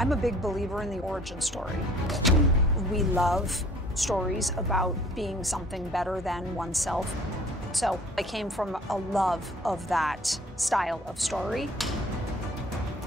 I'm a big believer in the origin story. We love stories about being something better than oneself. So I came from a love of that style of story.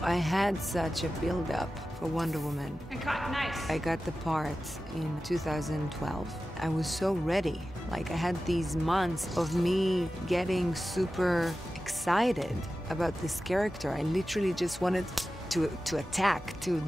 I had such a build-up for Wonder Woman. And cut, nice. I got the part in 2012. I was so ready. Like I had these months of me getting super excited about this character. I literally just wanted to, to attack, to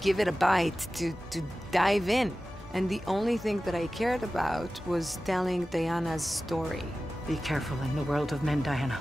give it a bite, to, to dive in. And the only thing that I cared about was telling Diana's story. Be careful in the world of men, Diana.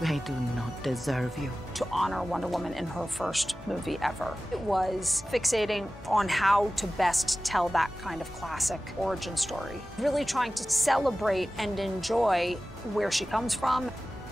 They do not deserve you. To honor Wonder Woman in her first movie ever. It was fixating on how to best tell that kind of classic origin story. Really trying to celebrate and enjoy where she comes from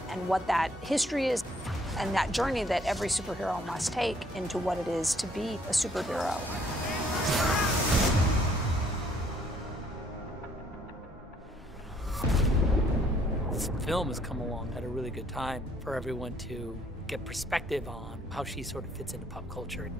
and what that history is and that journey that every superhero must take into what it is to be a superhero. This film has come along at a really good time for everyone to get perspective on how she sort of fits into pop culture.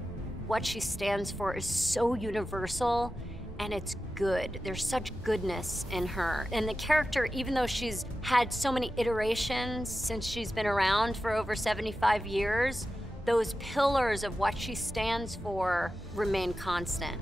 What she stands for is so universal and it's good. There's such goodness in her. And the character, even though she's had so many iterations since she's been around for over 75 years, those pillars of what she stands for remain constant.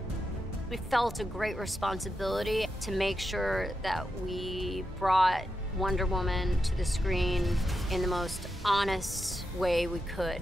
We felt a great responsibility to make sure that we brought Wonder Woman to the screen in the most honest way we could.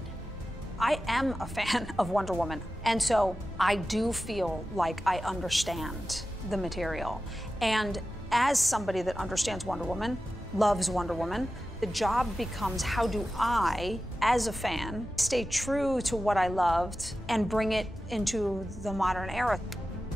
I am a fan of Wonder Woman, and so I do feel like I understand the material. And as somebody that understands Wonder Woman, loves Wonder Woman, the job becomes how do I, as a fan, stay true to what I loved and bring it into the modern era.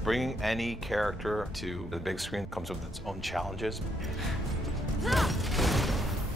Bringing any character to the big screen comes with its own challenges.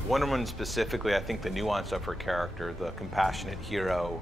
Wonder Woman specifically, I think the nuance of her character, the compassionate hero,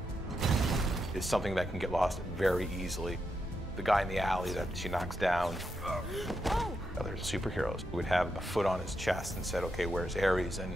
is something that can get lost very easily. The guy in the alley that she knocks down, oh. other superheroes would have a foot on his chest and said, okay, where's Ares? And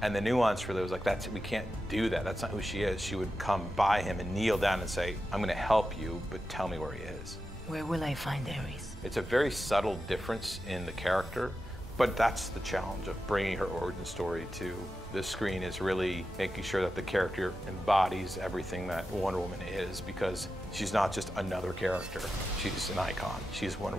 and the nuance for that was like that's we can't do that. That's not who she is. She would come by him and kneel down and say, I'm gonna help you, but tell me where he is. Where will I find Ares? It's a very subtle difference in the character, but that's the challenge of bringing her origin story to the screen is really making sure that the character embodies everything that Wonder Woman is because she's not just another character. She's an icon. She's Wonder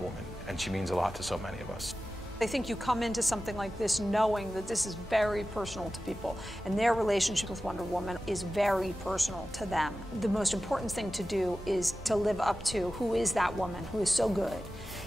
Woman, and she means a lot to so many of us. I think you come into something like this knowing that this is very personal to people, and their relationship with Wonder Woman is very personal to them. The most important thing to do is to live up to who is that woman who is so good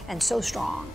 and so strong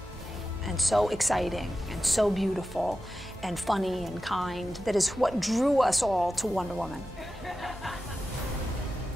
and so exciting and so beautiful and funny and kind. That is what drew us all to Wonder Woman.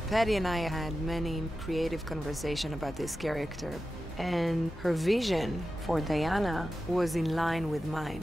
Patty and I had many creative conversation about this character, and her vision for Diana was in line with mine.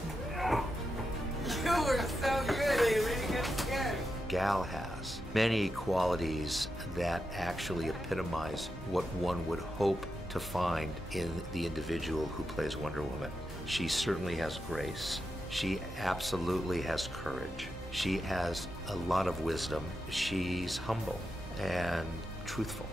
You were so good, Haley. Get scared. Gal has many qualities that actually epitomize what one would hope to find in the individual who plays Wonder Woman. She certainly has grace. She absolutely has courage. She has a lot of wisdom. She's humble and truthful.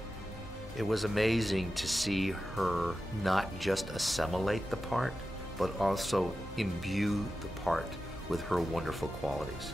It was amazing to see her not just assimilate the part, but also imbue the part with her wonderful qualities.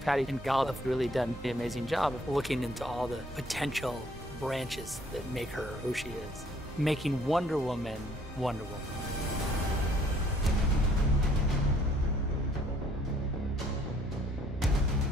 Patty and Gal have really done the amazing job of looking into all the potential branches that make her who she is, making Wonder Woman Wonder Woman.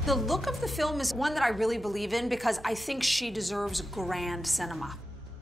The look of the film is one that I really believe in because I think she deserves grand cinema.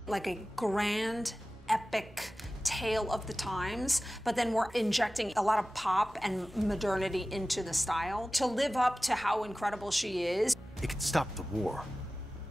Like a grand, epic tale of the times, but then we're injecting a lot of pop and modernity into the style to live up to how incredible she is. It can stop the war.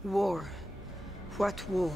War. What war?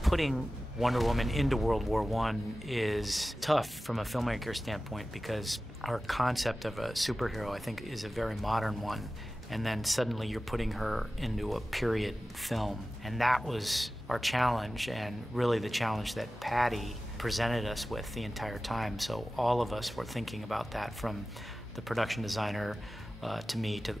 Putting Wonder Woman into World War I is tough from a filmmaker standpoint because our concept of a superhero, I think, is a very modern one. And then suddenly you're putting her into a period film. And that was our challenge, and really the challenge that Patty presented us with the entire time. So all of us were thinking about that from the production designer uh, to me, to the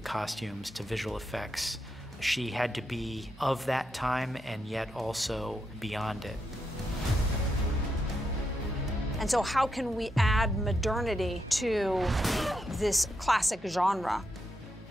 costumes, to visual effects, she had to be of that time and yet also beyond it. And so, how can we add modernity to this classic genre?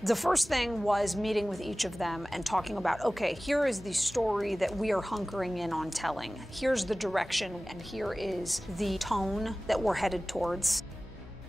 The first thing was meeting with each of them and talking about okay, here is the story that we are hunkering in on telling. Here's the direction, and here is the tone that we're headed towards.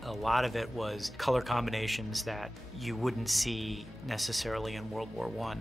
A lot of it was color combinations that you wouldn't see necessarily in World War I.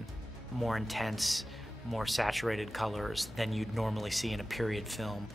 More intense, more saturated colors than you'd normally see in a period film.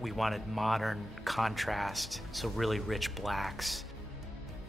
We wanted modern contrast, so really rich blacks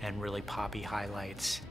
and really poppy highlights.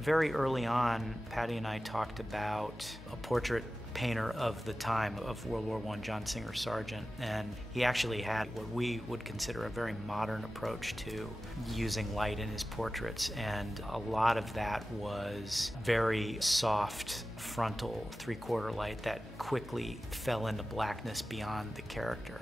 Very early on, Patty and I talked about a portrait painter of the time of World War I, John Singer Sargent, and he actually had what we would consider a very modern approach to using light in his portraits, and a lot of that was very soft frontal three-quarter light that quickly fell into blackness beyond the character.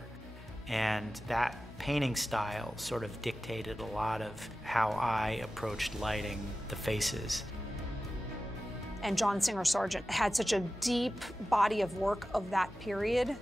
And that painting style sort of dictated a lot of how I approached lighting the faces. And John Singer Sargent had such a deep body of work of that period,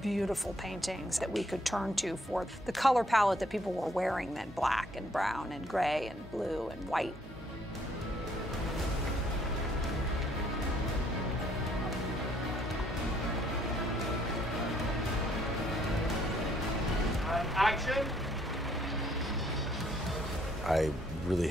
beautiful paintings that we could turn to for the color palette that people were wearing then black and brown and gray and blue and white.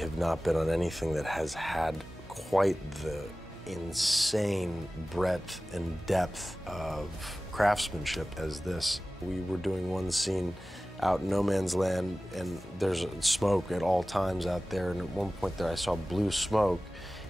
Have not been on anything that has had quite the insane breadth and depth of craftsmanship as this. We were doing one scene out in no man's land and there's smoke at all times out there and at one point there I saw blue smoke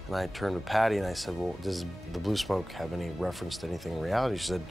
and I turned to Patty and I said, well, does the blue smoke have any reference to anything in reality? She said,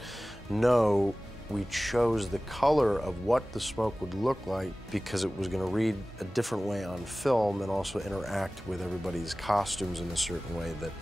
no, we chose the color of what the smoke would look like because it was going to read a different way on film and also interact with everybody's costumes in a certain way that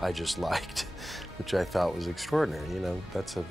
I just liked, which I thought was extraordinary. You know, that's a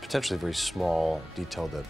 potentially very small detail that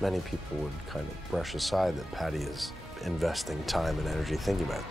many people would kind of brush aside that Patty is investing time and energy thinking about.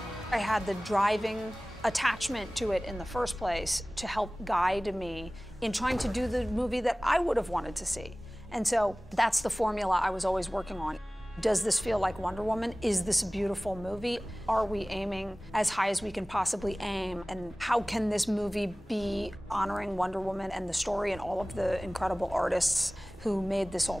I had the driving attachment to it in the first place to help guide me in trying to do the movie that I would have wanted to see. And so that's the formula I was always working on. Does this feel like Wonder Woman? Is this a beautiful movie? Are we aiming as high as we can possibly aim? And how can this movie be honoring Wonder Woman and the story and all of the incredible artists who made this all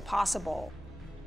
possible?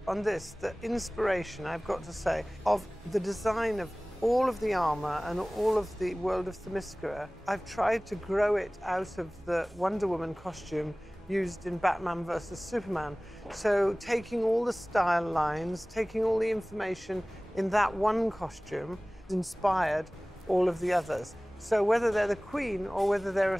On this, the inspiration, I've got to say, of the design of all of the armor and all of the world of Themyscira, I've tried to grow it out of the Wonder Woman costume used in Batman versus Superman. So taking all the style lines, taking all the information in that one costume inspired all of the others. So whether they're the queen or whether they're a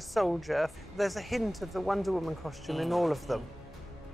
soldier, there's a hint of the Wonder Woman costume in mm. all of them.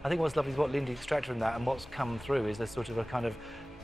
I think what's lovely is what Lindy extracted from that and what's come through is there's sort of a kind of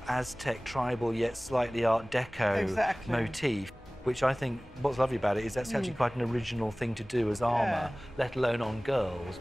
Aztec tribal yet slightly Art Deco exactly. motif. Which I think what's lovely about it is that's actually Mm. quite an original thing to do as armour, Yeah. let alone on girls.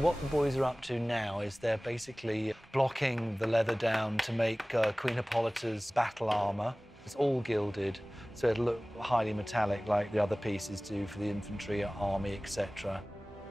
What the boys are up to now is they're basically blocking the leather down to make uh, Queen Hippolyta's battle armour. It's all gilded, so it'll look highly metallic like the other pieces do for the infantry, army, etc.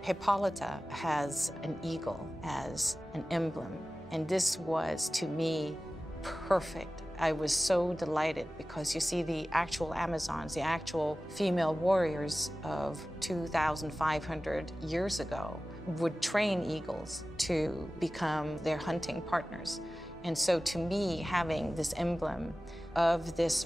Hippolyta has an eagle as an emblem, and this was, to me, perfect. I was so delighted because you see the actual Amazons, the actual female warriors of 2,500 years ago would train eagles to become their hunting partners. And so to me, having this emblem of this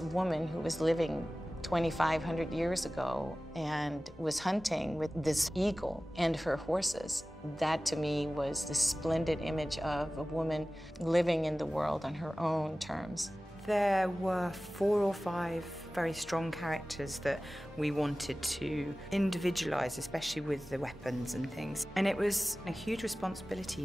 woman who was living 2,500 years ago and was hunting with this eagle and her horses. That to me was the splendid image of a woman living in the world on her own terms. There were four or five very strong characters that we wanted to individualize, especially with the weapons and things. And it was a huge responsibility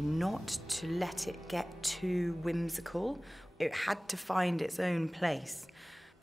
not to let it get too whimsical. It had to find its own place.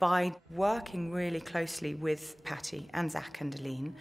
By working really closely with Patty and Zach and Aline,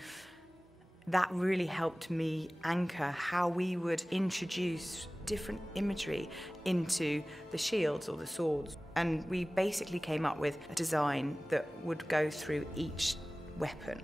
that really helped me anchor how we would introduce different imagery into the shields or the swords. And we basically came up with a design that would go through each weapon.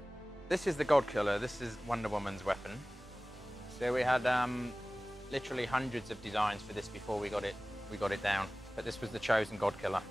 This is the God Killer. This is Wonder Woman's weapon. So we had um, literally hundreds of designs for this before we got it we got it down. But this was the chosen God Killer.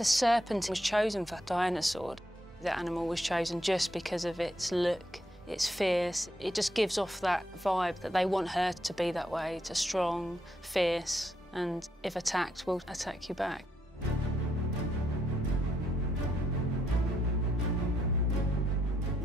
The serpent was chosen for sword. The animal was chosen just because of its look. It's fierce. It just gives off that vibe that they want her to be that way, to strong, fierce, and if attacked, will attack you back.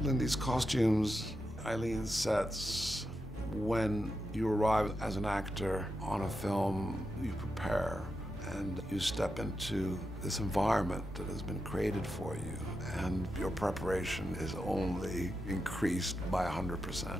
Lindy's costumes, Aline's sets, when you arrive as an actor on a film, you prepare and you step into this environment that has been created for you, and your preparation is only increased by 100%.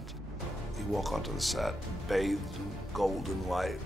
You walk onto the set bathed in golden light,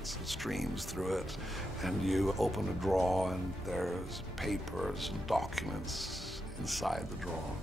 it streams through it, and you open a drawer and there's papers and documents inside the drawer.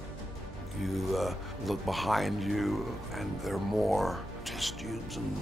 You uh, look behind you and there are more test tubes and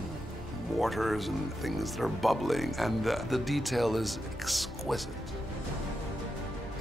mortars and things that are bubbling, and uh, the detail is exquisite.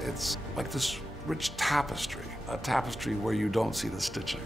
It's like this rich tapestry, a tapestry where you don't see the stitching.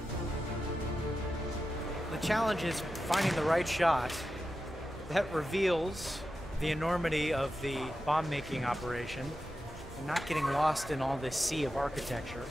The challenge is finding the right shot that reveals the enormity of the bomb making operation and not getting lost in all this sea of architecture.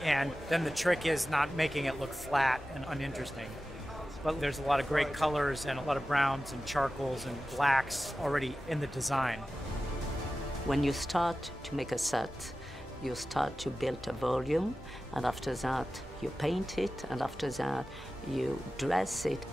And then the trick is not making it look flat and uninteresting. But there's a lot of great colors and a lot of browns and charcoals and blacks already in the design. When you start to make a set, you start to build a volume, and after that, you paint it, and after that, you dress it.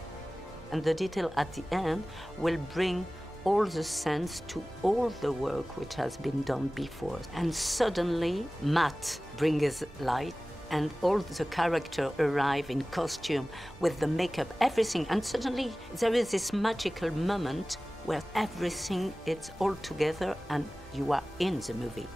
And the detail at the end will bring all the sense to all the work which has been done before. And suddenly, Matt brings light and all the character arrive in costume with the makeup, everything. And suddenly there is this magical moment where everything is all together and you are in the movie.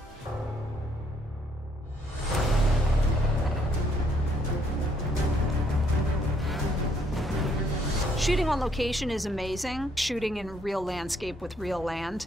Shooting on location is amazing. Shooting in real landscape with real land,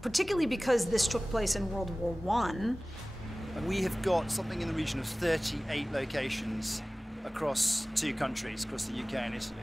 particularly because this took place in World War One. And we have got something in the region of 38 locations across two countries, across the UK and Italy.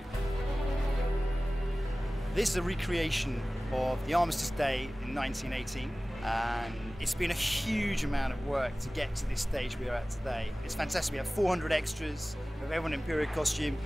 This is a recreation of the Armistice Day in 1918, and it's been a huge amount of work to get to this stage we are at today. It's fantastic. We have 400 extras, we have everyone in period costume.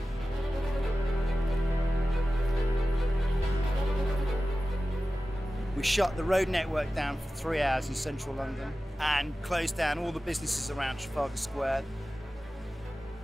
We shut the road network down for three hours in central London and closed down all the businesses around Trafalgar Square.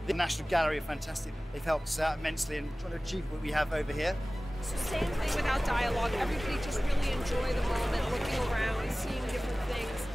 The National Gallery are fantastic. They've helped us out immensely in trying to achieve what we have over here. It's the same thing without dialogue. Everybody just really enjoy the moment, looking around, seeing different things.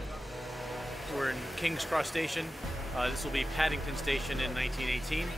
We're in King's Cross Station. Uh, this will be Paddington Station in 1918.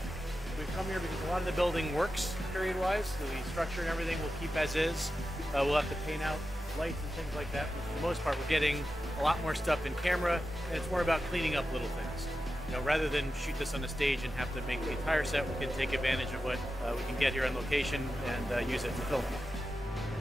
We've come here because a lot of the building works period-wise. The structure and everything will keep as is. Uh, we'll have to paint out lights and things like that. But for the most part, we're getting a lot more stuff in camera, and it's more about cleaning up little things. You know, rather than shoot this on a stage and have to make the entire set, we can take advantage of what uh, we can get here on location and uh, use it for film.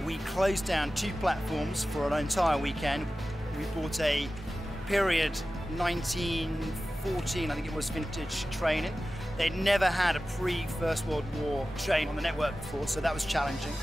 We closed down two platforms for an entire weekend. We bought a period 1914, I think it was, vintage training. They'd never had a pre-First World War train on the network before, so that was challenging.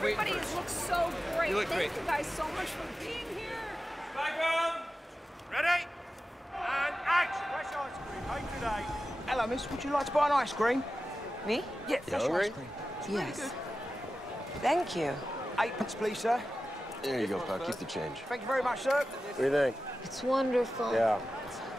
Everybody looks so great. You look Thank great. you guys so much for being here. Background. Ready? And action. Fresh ice cream, made today. Hello, miss. Would you like to buy an ice cream? Me? Yeah, fresh hungry? ice cream. It's Yes. really good. Thank you. Eightpence, please, sir. There you go, pal. Keep the change. Thank you very much, sir. What do you think? It's wonderful. Yeah.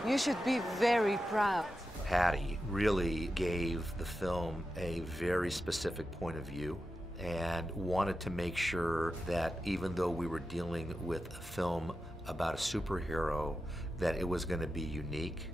You should be very proud. Patty really gave the film a very specific point of view and wanted to make sure that even though we were dealing with a film about a superhero, that it was going to be unique.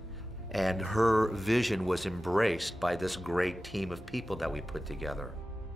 And her vision was embraced by this great team of people that we put together.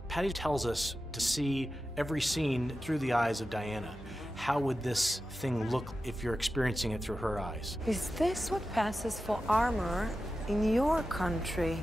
Patty tells us to see every scene through the eyes of Diana. How would this thing look if you're experiencing it through her eyes? Is this what passes for armor in your country?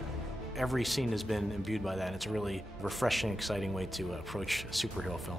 Every scene has been imbued by that, and it's a really refreshing, exciting way to approach a superhero film.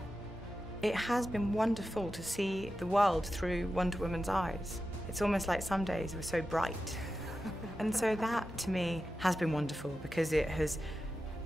It has been wonderful to see the world through Wonder Woman's eyes. It's almost like some days were so bright. and so that, to me, has been wonderful because it has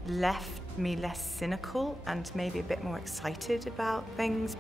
left me less cynical and maybe a bit more excited about things.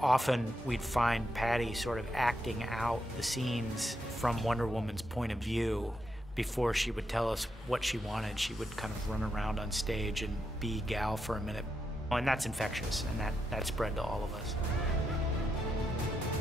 Often we'd find Patty sort of acting out the scenes from Wonder Woman's point of view. Before she would tell us what she wanted, she would kind of run around on stage and be Gal for a minute. Oh, and that's infectious, and that, that spread to all of us.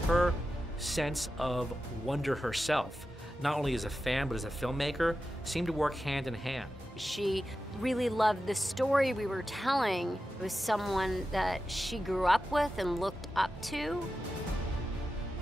Her sense of wonder herself, not only as a fan but as a filmmaker, seemed to work hand in hand. She really loved the story we were telling. It was someone that she grew up with and looked up to.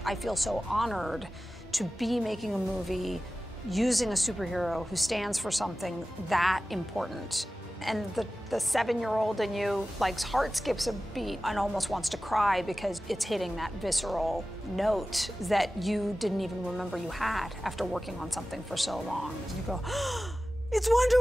I feel so honored to be making a movie using a superhero who stands for something that important. And the, the seven-year-old in you, like, heart skips a beat and almost wants to cry because it's hitting that visceral note that you didn't even remember you had after working on something for so long. And you go, it's Wonder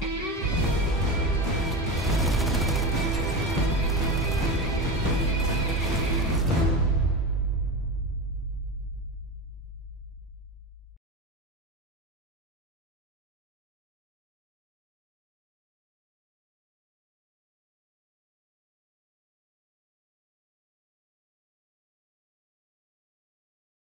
Woman!